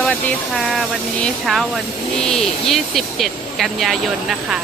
สวัสดีค่ะ วันนี้เช้าวันที่ 27 กันยายนนะคะ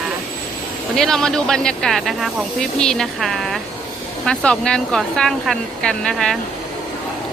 วันนี้เรามาดูบรรยากาศนะคะของพี่ๆนะคะ มาสอบงานก่อสร้างคันกันนะคะ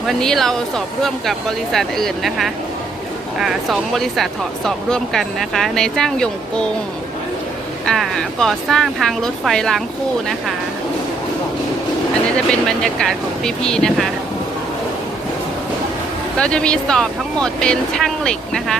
วันนี้เราสอบร่วมกับบริษัทอื่นนะคะอาสองบริษัทสอบร่วมกันนะคะในจ้างหยงกงก่อสร้างทางรถไฟล้างคู่นะคะ อันนี้จะเป็นบรรยากาศของพี่ๆนะคะ เราจะมีสอบทั้งหมดเป็นช่างเหล็กนะคะ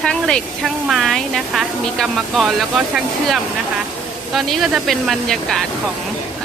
ช่างเหล็กช่างไม้นะคะ มีกรรมกรแล้วก็ช่างเชื่อมนะคะ ตอนนี้ก็จะเป็นบรรยากาศของอ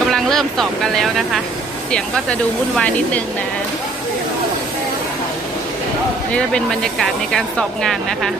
กำลังเริ่มสอบกันแล้วนะคะ เสียงก็จะดูวุ่นวายนิดนึงนะนี่จะเป็นบรรยากาศในการสอบงานนะคะ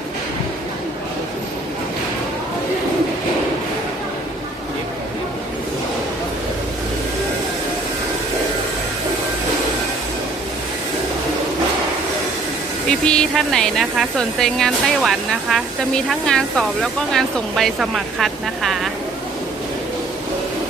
พี่ๆท่านไหนนะคะ สนใจงานไต้หวันนะคะ จะมีทั้งงานสอบแล้วก็งานส่งใบสมัครคัดนะคะ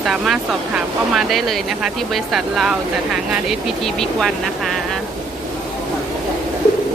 สามารถสอบถามเข้ามาได้เลยนะคะ ที่บริษัทเราจัดหางาน SPT Big One นะคะ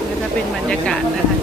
ก็จะเป็นบรรยากาศนะคะ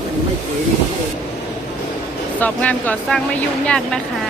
สอบงานก่อสร้างไม่ยุ่งยากนะคะ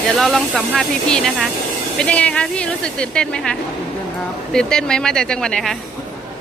เดี๋ยวเราลองสัมภาษณ์พี่ๆนะคะ เป็นยังไงคะพี่รู้สึกตื่นเต้นไหมคะตื่นเต้นครับตื่นเต้นไหมมาจากจังหวัดไหนคะ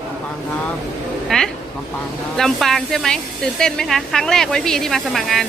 ลำปางครับ ฮะลำปางครับลำปางใช่ไหมตื่นเต้นไหมคะ ครั้งแรกไว้พี่ที่มาสมัครงาน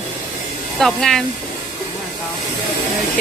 สอบงานครับโอเค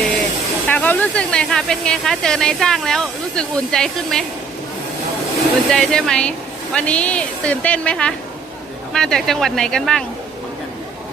แต่เขามรู้สึกไหนอยคะเป็นไงคะ เจอนายจ้างแล้วรู้สึกอุ่นใจขึ้นไหม อุ่นใจใช่ไหม วันนี้ตื่นเต้นไหมคะ มาจากจังหวัดไหนกันบ้าง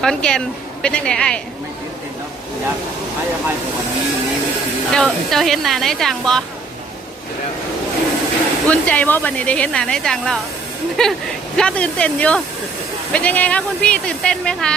ขอนแก่น เป็นยังไงไอ้ายไม่ตื่นเต้นแล้วอยากไปจะไปแต่วันนี้นี่ไม่ถึงเจ้าเจ้าเห็นหน้านายจ้างบออุ่นใจบอบันนี้ได้เห็นหน้านายจ้างแล้ว ก็ตื่นเต้นอยู่ เป็นยังไงคะคุณพี่ตื่นเต้นไหมคะ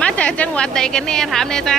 มาจากจังหวัดใดกันแน่ถามเลยจ้า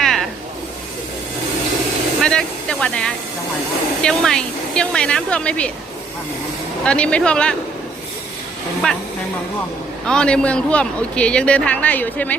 มาจากจังหวัดไหนอะจังหวัดครับเชียงใหม่ เชียงใหม่น้ำท่วมไหมพี่บ้านไหนครับตอนนี้ไม่ท่วมแล้วบ้านในเมืองร่วมอ๋อในเมืองท่วม โอเค ยังเดินทางได้อยู่ใช่ไหม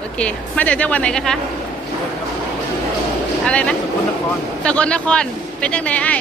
โอเค มาจากจังหวัดไหนกันคะ อะไรนะ สกลนครสกลนคร เป็นยังไงไอ้าย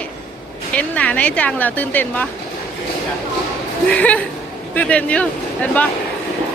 เห็นหน้านายจังแล้วตื่นเต้นบ่ ตื่นเต้นอยู่เห็นบ่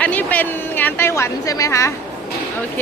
อันนี้เป็นงานไต้หวันใช่ไหมคะ โอเค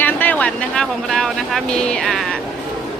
งานไต้หวันนะคะของเรานะคะมีอ่า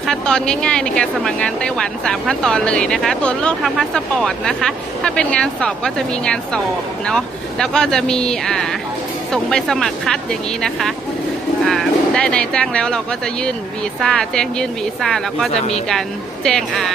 ขั้นตอนง่ายๆ ในการสมัครงานไต้หวัน 3 ขั้นตอนเลยนะคะตรวจโรคทำพาสปอร์ตนะคะ ถ้าเป็นงานสอบก็จะมีงานสอบเนาะแล้วก็จะมีอ่าส่งใบสมัครคัดอย่างนี้นะคะอ่าได้ในายจ้างแล้วเราก็จะยื่นวีซ่าแจ้งยื่นวีซ่าแล้วก็จะมีการแจ้งอ่า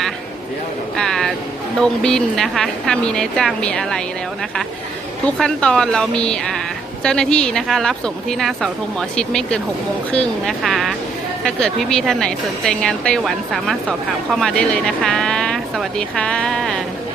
อ่า ลงบินนะคะ ถ้ามีนายจ้างมีอะไรแล้วนะคะ ทุกขั้นตอนเรามีอ่าเจ้าหน้าที่นะคะ รับส่งที่หน้าเสาธงหมอชิดไม่เกิน6กโมงครึ่งนะคะ ถ้าเกิดพี่ๆท่านไหนสนใจงานไต้หวันสามารถสอบถามเข้ามาได้เลยนะคะ สวัสดีค่ะ